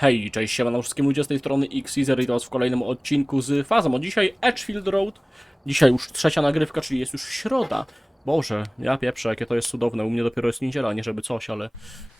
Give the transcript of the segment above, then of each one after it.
Hej, cześć, siemano wszystkim ludzie z tej strony Xezer i to w kolejnym odcinku z Fazą. Dzisiaj Edgefield Road. Dzisiaj już trzecia nagrywka, czyli jest już środa. Boże, ja pieprzę, jakie to jest cudowne. U mnie dopiero jest niedziela, nie żeby coś, ale...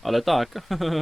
Ale tak.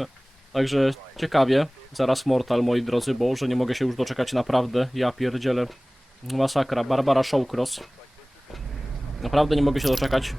Także ciekawie. Zaraz Mortal, moi drodzy. Boże, nie mogę się już doczekać naprawdę. Ja pierdzielę. Masakra. Barbara Showcross. Naprawdę nie mogę się doczekać.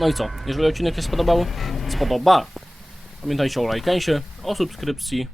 No i co? Jeżeli odcinek się spodobał, spodoba, Pamiętajcie o lajkensie, o subskrypcji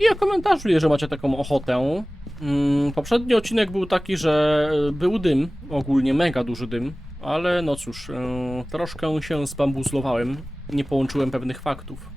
i o komentarzu, jeżeli macie taką ochotę. Mm, poprzedni odcinek był taki, że był dym, ogólnie mega duży dym, ale no cóż, yy, troszkę się zbambuzlowałem, nie połączyłem pewnych faktów.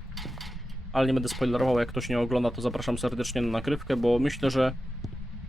Ale nie będę spoilerował, jak ktoś nie ogląda, to zapraszam serdecznie na nagrywkę, bo myślę, że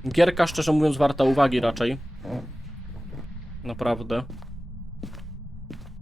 gierka, szczerze mówiąc, warta uwagi raczej. Naprawdę.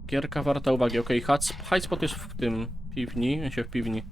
Gierka warta uwagi. Okej, okay, hotspot jest w tym piwni, się w piwni,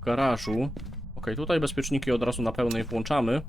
w garażu. Okej, tutaj bezpieczniki od razu na pełnej włączamy.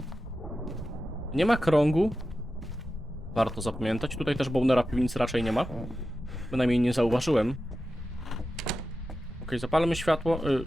Nie ma krągu. Warto zapamiętać. Tutaj też bonera piwnicy raczej nie ma. Bynajmniej nie zauważyłem. Okej, zapalmy światło. Y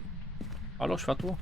Halo, światło?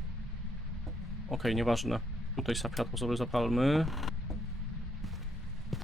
Okej, nieważne. Tutaj światło sobie zapalmy.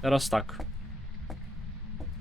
Teraz tak.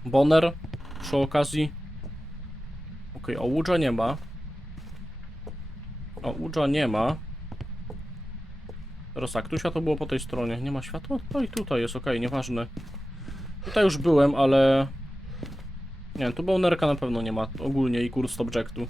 Boner przy okazji. Okej, okay, Ołudża nie ma. Ołudża nie ma. Tak, tu światło było po tej stronie. Nie ma światła? No i tutaj jest, okej, okay, nieważne. Tutaj już byłem, ale... Nie wiem, tu bonerka na pewno nie ma ogólnie i kurs objectu.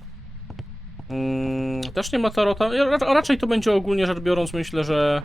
Mm, też nie ma tarota. Ja, rac raczej to będzie ogólnie rzecz biorąc, myślę, że...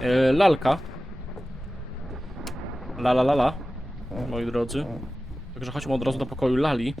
Yy, lalka. La la la la. Moi drodzy. Także chodźmy od razu do pokoju Lali.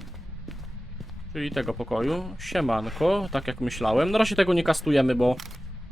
Czyli tego pokoju. Siemanko, tak jak myślałem. Na razie tego nie kastujemy, bo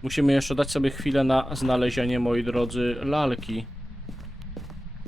musimy jeszcze dać sobie chwilę na znalezienie, moi drodzy, lalki.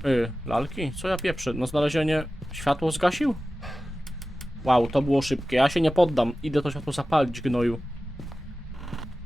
Yy, lalki? Co ja pieprzę? No znalezienie... Światło zgasił? Wow, to było szybkie. Ja się nie poddam. Idę to światło zapalić, gnoju.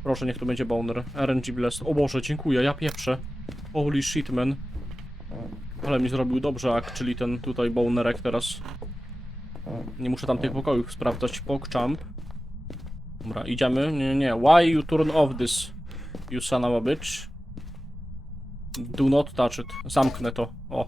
Proszę, niech to będzie boner. RNG Bless. O Boże, dziękuję, ja pieprzę. Holy shit, man. Ale mi zrobił dobrze ak, czyli ten tutaj bonerek teraz. Nie muszę tam tych pokojów sprawdzać. Pogchamp. Dobra, idziemy. Nie, nie. Why you turn off this? You son of a bitch. Do not touch it. Zamknę to. O.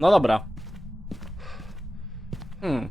No dobra. Hmm.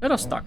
Teraz tak.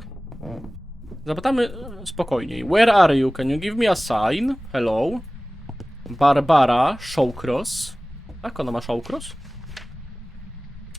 Zapytamy e, spokojniej. Where are you? Can you give me a sign? Hello? Barbara Showcross. Tak, ona ma Shawcross?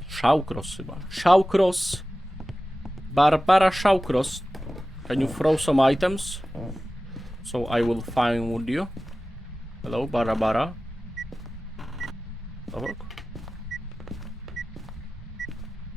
Shawcross chyba. Shawcross. Barbara Shawcross. Can you throw some items? So I will find you. Hello, Barbara. Dobra.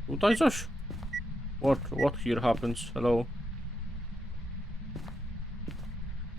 Tutaj coś. What, what here happens? Hello.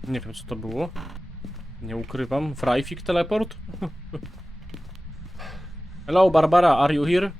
Nie wiem co to było. Nie ukrywam. Frajfik teleport? Hello, Barbara, are you here?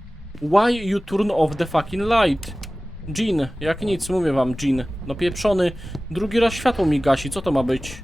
Why you turn off the fucking light? Jean, jak nic, mówię wam, Jean. No pieprzony, drugi raz światło mi gasi, co to ma być?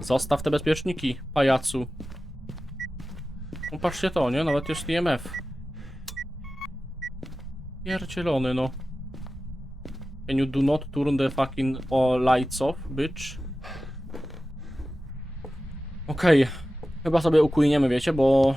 Zostaw te bezpieczniki, pajacu. No patrzcie to, nie? Nawet jest IMF. Pierdzielony, no. Can you do not turn the fucking all lights off, bitch? Okej. Okay. Chyba sobie ukujniemy, wiecie, bo...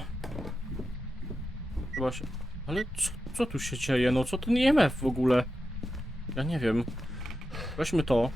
Chyba się... Ale co, co tu się dzieje? No co ten IMF w ogóle? Ja nie wiem. Weźmy to.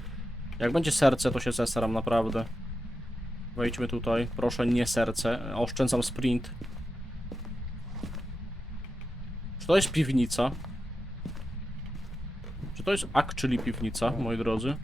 Jak będzie serce, to się zesaram naprawdę. Wejdźmy tutaj. Proszę, nie serce. Oszczędzam sprint. Czy to jest piwnica? Czy to jest actually piwnica, moi drodzy?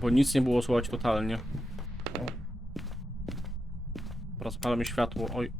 Bo nic nie było słychać totalnie. Rozpalamy światło. Oj.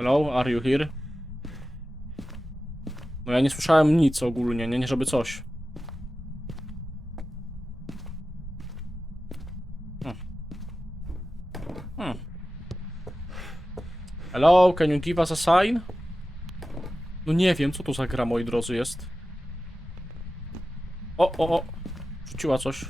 Hello, are you here? No ja nie słyszałem nic ogólnie, nie, nie żeby coś. Hmm. Hmm. Hello, can you give us a sign? No nie wiem, co to za gra, moi drodzy, jest. O, o, o. Rzuciła coś.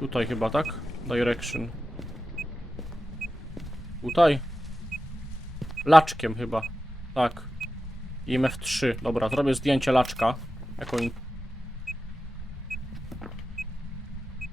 Tutaj chyba, tak? Direction. Tutaj. Laczkiem chyba. Tak. IMF 3. Dobra, zrobię zdjęcie laczka. Jako in...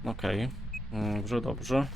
Okej. Dobrze, dobrze.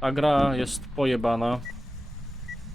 Ta gra jest pojebana.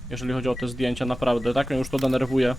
Jeżeli chodzi o te zdjęcia, naprawdę. Tak mnie już to denerwuje.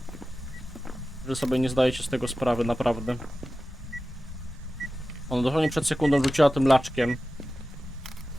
Że sobie nie zdajecie z tego sprawy, naprawdę. Ona dosłownie przed sekundą rzuciła tym laczkiem.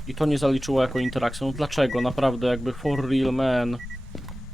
I to nie zaliczyło jako interakcję. No dlaczego? Naprawdę, jakby for real man.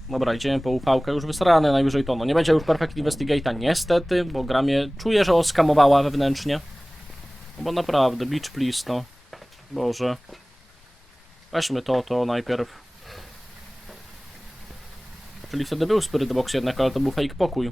Dobra, idziemy po upałkę, już wysrane najwyżej to. No nie będzie już Perfect Investigate'a niestety, bo gra mnie czuję, że oskamowała wewnętrznie. No bo naprawdę, beach please, no. Boże. Weźmy to, to najpierw. Czyli wtedy był Spirit Box jednak, ale to był fake pokój.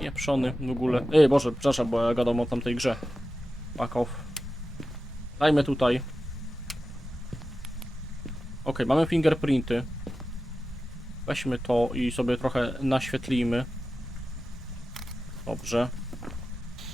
Pieprzony w ogóle. Ej, Boże, przepraszam, bo ja gadam o tamtej grze. Fuck off. Dajmy tutaj. Ok, mamy fingerprinty. Weźmy to i sobie trochę naświetlimy. Dobrze.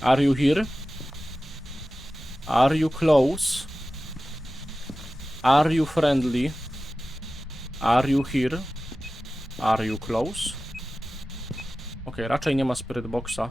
Are you here? Are you close? Are you friendly? Are you here? Are you close? Ok, raczej nie ma spirit boxa.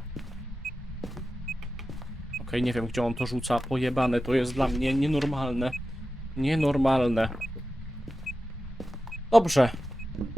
Ok, nie wiem gdzie on to rzuca. Pojebane, to jest dla mnie nienormalne. Nienormalne. Dobrze.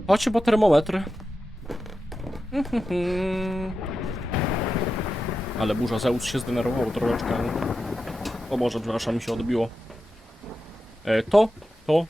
Chodźcie po termometr. Ale burza Zeus się zdenerwował troszeczkę. O Boże, przepraszam, mi się odbiło. E, to, to.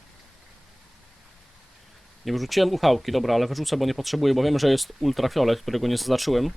Nie wyrzuciłem uchałki, dobra, ale wyrzucę, bo nie potrzebuję, bo wiem, że jest ultrafiolet, którego nie zaznaczyłem.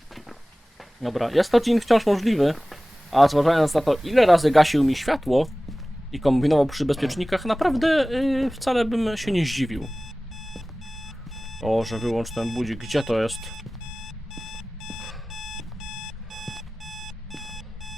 Dobra, jest to dzień wciąż możliwy, a zważając na to, ile razy gasił mi światło i kombinował przy bezpiecznikach, naprawdę yy, wcale bym się nie zdziwił. O, że wyłącz ten budzik. Gdzie to jest?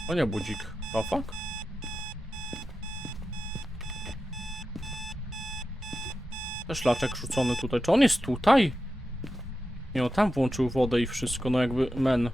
O nie, budzik. The fuck? Też rzucony tutaj. Czy on jest tutaj? Nie, no tam włączył wodę i wszystko, no jakby men.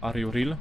Are you real?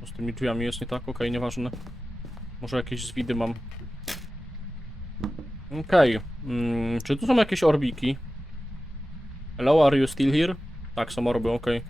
Co z tymi drzwiami jest nie tak? Okej, nieważne. Może jakieś zwidy mam. Okej. Mm, czy tu są jakieś orbiki? Hello, are you still here? Tak, są orby, okej.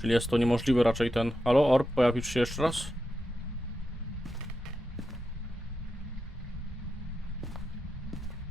Czyli jest to niemożliwe raczej ten... Halo, orb, pojawił się jeszcze raz?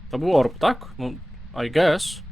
To był orb, tak? No, I guess.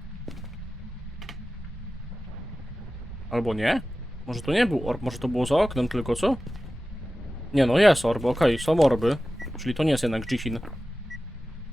Albo nie? Może to nie był orb, może to było za oknem tylko, co? Nie no, jest orb, okej, są orby. Czyli to nie jest jednak Jichin.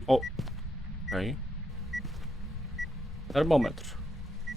O. Okej. Termometr.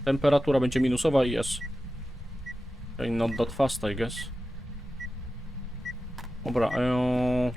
Temperatura będzie minusowa i jest. Okay, not that fast, I guess. Dobra, eee...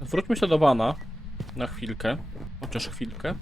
Zwróćmy się do wana. Na chwilkę. Chociaż chwilkę.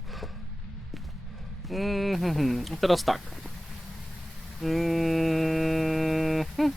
Mhm. I teraz tak. Mhm.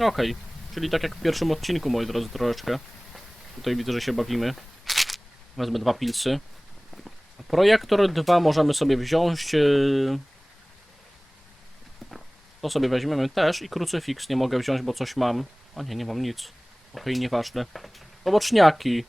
Okej. Czyli tak jak w pierwszym odcinku, moi drodzy, troszeczkę. Tutaj widzę, że się bawimy. Wezmę dwa pilsy. Projektor 2 możemy sobie wziąć. yy, To sobie weźmiemy też i krucyfiks nie mogę wziąć, bo coś mam. A nie, nie mam nic. Okej, nieważne. Poboczniaki.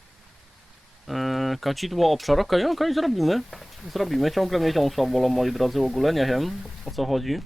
Yy, kadzidło, obszar. Okej, okej, zrobimy. Zrobimy. Ciągle mnie ciąsła bolą, moi drodzy, w ogóle nie wiem o co chodzi.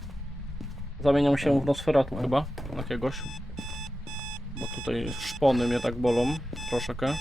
Zamieniam się w Nosferatu chyba, jakiegoś. Bo tutaj szpony mnie tak bolą troszeczkę.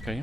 Okej.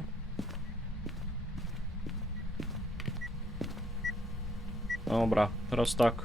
Dobra, teraz tak.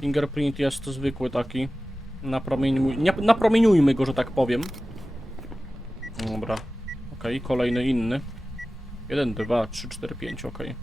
Fingerprint jest zwykły taki. Napromieniuj, napromieniujmy go, że tak powiem. Dobra. Okej, kolejny inny. 1, 2, 3, 4, 5, okej.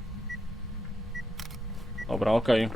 Dobra, okej.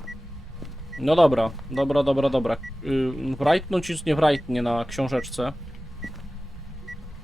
No dobra, dobra, dobra, dobra. Yy, wrightnąć jest nie wrightnie na książeczce.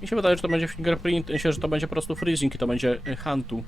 Mi się wydaje, że to będzie fingerprint, myślę, że to będzie po prostu freezing i to będzie y, Huntu.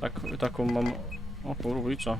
Tak, taką mam... O kurwa, co?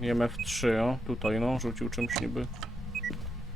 IMF3, o, tutaj no, rzucił czymś niby.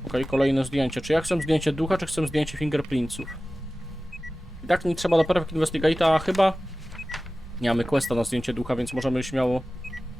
Okej, kolejne zdjęcie. Czy ja chcę zdjęcie ducha, czy chcę zdjęcie fingerprintsów? I tak nie trzeba do Perfect Investigate'a, chyba... Nie mamy questa na zdjęcie ducha, więc możemy śmiało...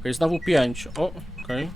Okej, znowu 5. O, okej.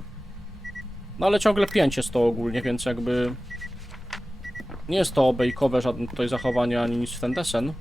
No ale ciągle 5 jest to ogólnie, więc jakby... Nie jest to obejkowe żadne tutaj zachowanie, ani nic w ten desen.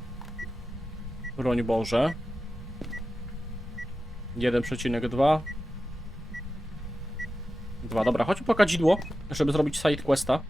Broń Boże. 1,2 Dwa, dobra, chodźmy po kadzidło, żeby zrobić side questa.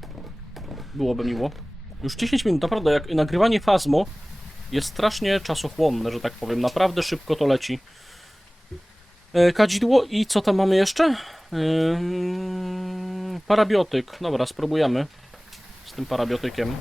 Byłoby miło. Już 10 minut, naprawdę, jak nagrywanie Fazmo jest strasznie czasochłonne, że tak powiem. Naprawdę szybko to leci. E, Kadzidło i co tam mamy jeszcze? Ym, parabiotyk. Dobra, spróbujemy z tym parabiotykiem.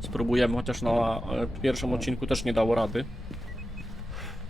Spróbujemy, chociaż na e, pierwszym odcinku też nie dało rady.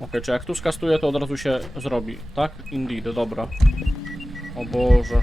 Okej, czy jak tu skastuję, to od razu się zrobi, tak? Indeed, dobra. O Boże.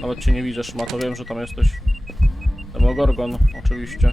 Nawet cię nie widzę, Szmato, wiem, że tam jesteś. Demogorgon, oczywiście.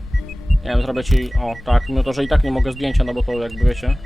Nie wiem, zrobię ci... O, tak, mimo to, że i tak nie mogę zdjęcia, no bo to jakby wiecie.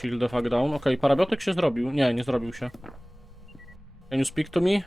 Chill the fuck down. Okej, parabiotyk się zrobił. Nie, nie zrobił się. Can you speak to me?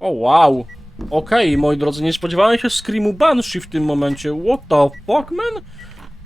O, wow. Okej, moi drodzy, nie spodziewałem się Screamu Banshee w tym momencie. What the fuck, man?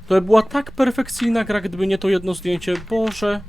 To była tak perfekcyjna gra, gdyby nie to jedno zdjęcie. Boże.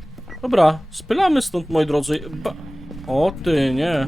Dobra, spylamy stąd, moi drodzy. Ba o ty, nie.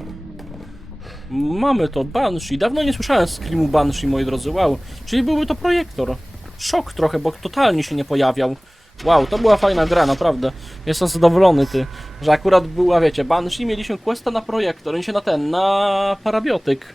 Mamy to, Banshee. Dawno nie słyszałem Screamu Banshee, moi drodzy. Wow. Czyli byłby to projektor. Szok trochę, bo totalnie się nie pojawiał. Wow, to była fajna gra, naprawdę. Jestem zadowolony, ty, że akurat była, wiecie, Banshee, mieliśmy questa na projektor, i się na ten, na parabiotyk.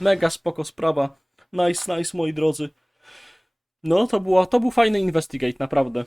Mega spoko sprawa. Nice, nice, moi drodzy. No, to, było, to był fajny investigate, naprawdę.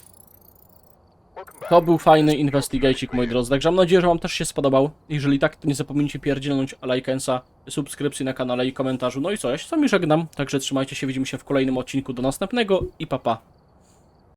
To był fajny investigacik, moi drodzy. Także mam nadzieję, że wam też się spodobał. Jeżeli tak, to nie zapomnijcie pierdzielnąć lajkensa, subskrypcji na kanale i komentarzu. No i co, ja się z wami żegnam. Także trzymajcie się, widzimy się w kolejnym odcinku. Do następnego i papa. Pa.